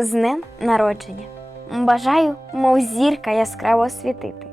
З днем народження. Бажаю, мов зірка яскраво світити.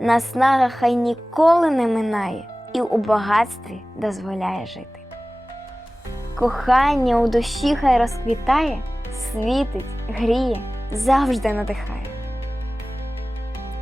Наснага хай ніколи не минає і у багатстві дозволяє жити. Кохання у душі хай розквітає, світить, гріє, завжди надихає.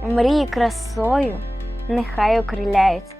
Мрії красою нехай окриляють.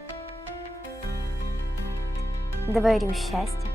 Двері щастя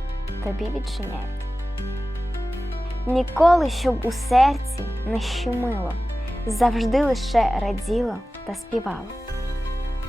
тобі відчиняють. Ніколи, щоб у серці не щемило, завжди лише раділо та співало.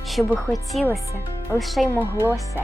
Щоби хотілося, лише й моглося,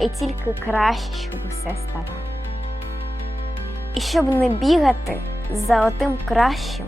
і тільки краще, щоб усе ставало. І щоб не бігати за отим кращим,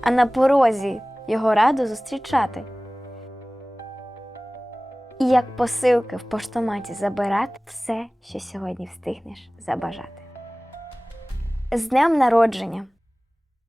а на порозі його радо зустрічати. І як посилки в поштоматі забирати все, що сьогодні встигнеш забажати. З днем народження!